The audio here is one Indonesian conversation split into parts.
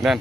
Dan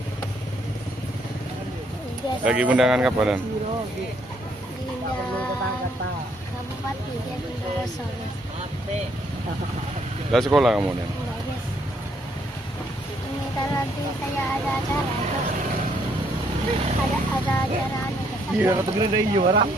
lagi undangan kapan dan? Kabupaten Jatinegara Dari sekolah kamu dan? Ini nanti saya ada acara ada ada acara Iya, kata gini dari iya orang.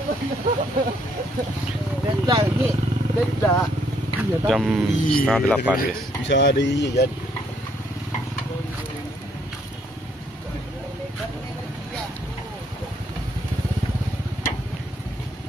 Beda ini, beda. Iya? Jam setengah delapan guys. Bisa ada iya kan.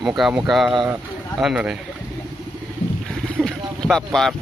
Muka-muka anu nih. Tapat.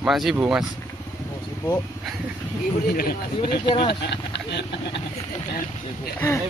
Masih bu mas. Oh, sibuk. Ibu mikir, ibu mikir, Mas.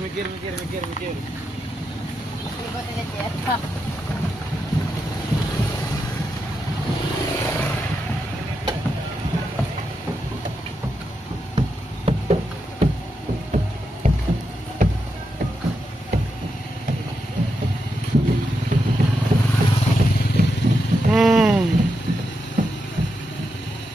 Mikir, mikir, mikir, mikir.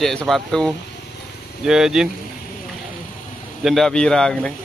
cek sepatu. Ya jin. Janda pirang gini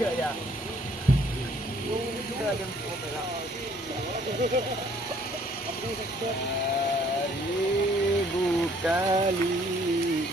kali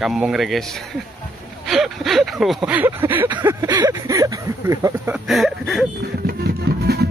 kampung re guys.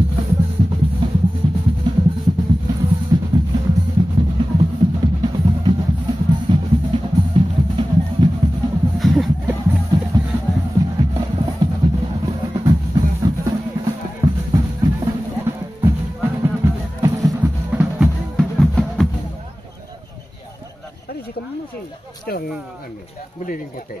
beliling pakai.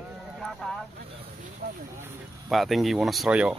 Pak Tinggi Wonosroyo.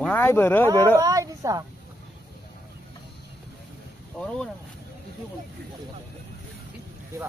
Wah, bere, bere. Ay, bisa. Na. Diba?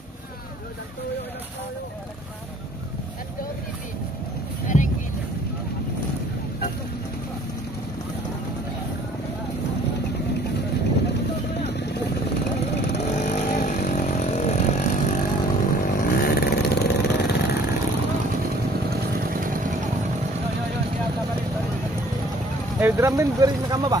Eh, dramin baris nakama ba?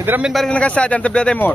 Eh, dramin baris nakasa dan tebda timur.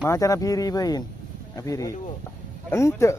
Macam Abiri bain. Abiri. Ente.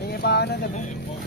Ini pa na bu.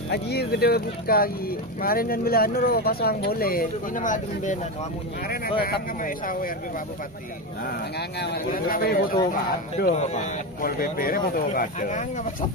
Aji gede buka lagi. Kemarin dan bila anu ro pasang boleh. Ini nama ading benan kamu. Kemarin ada kan mai sawe yang Pak Bupati. Nah, nganga PP foto kado, Pak. Pol PP ini foto kado. Nganga pasang.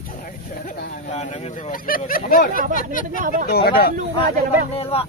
Abon. Apa? Ini tengah apa? Tuh, ada. Lu aja lah, Pak.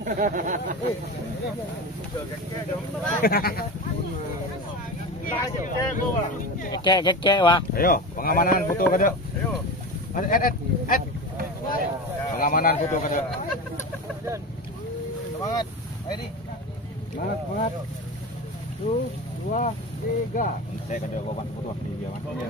Cek, cek, cek, wah. Ayo, pengamanan foto kado. Ayo. Ed, ed. Pengamanan foto kado. Semangat. Ayo. Semangat, semangat. Satu, dua, tiga. Saya kado gua bantu foto di dia, Mas. Foto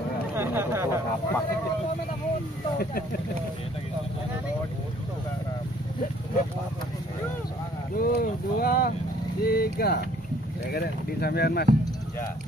kapak. Satu, dua, tiga. Saya kira di sampean, Mas. Ya.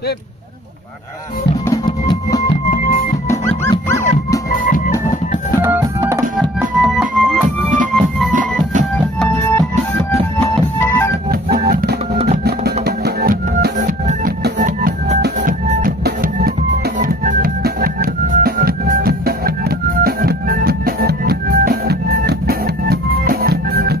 Babe.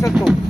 acertou.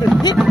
hit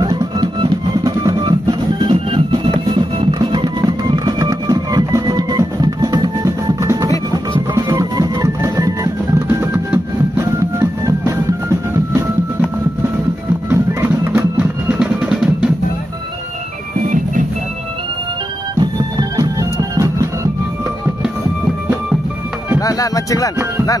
mancing lan. Lan.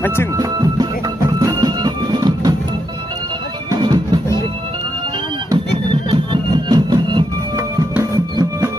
Mancing.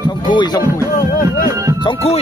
Xong cùi, xong cùi. Xong cùi.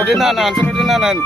Di Nanaan, sini.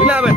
لا يلعب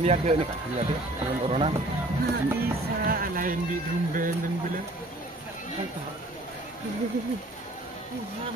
Kini ada nih, kini ada dengan corona. Bisa lain di rumben dan bila.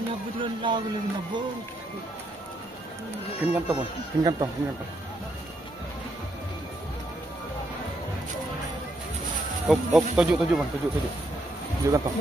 Nyabut lon lagu lagi nabung. Kini kantong, kini kantong, kini kantong. Oh, oh, tujuh, tujuh bang, tujuh, tujuh. Tujuh kantong.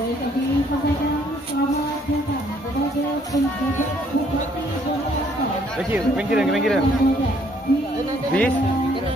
Pinggir, pinggir, pinggir. Bis,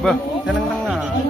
bah, seneng tengah.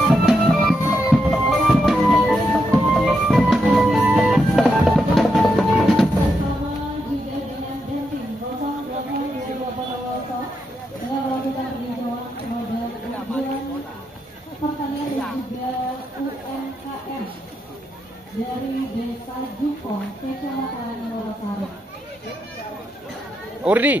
Urdi.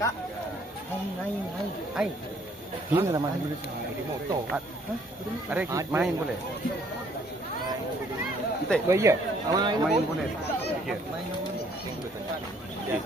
Kak, Ay, ay, ay. Ay. Sini lah main boleh. Di moto. Ada ki- main boleh. Ente. Bayar. Main boleh. Ya.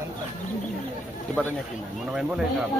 Coba tanya Kina, mau main boleh kan?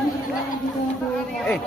Eh,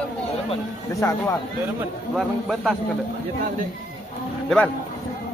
desa keluar. Keluar ng batas ka.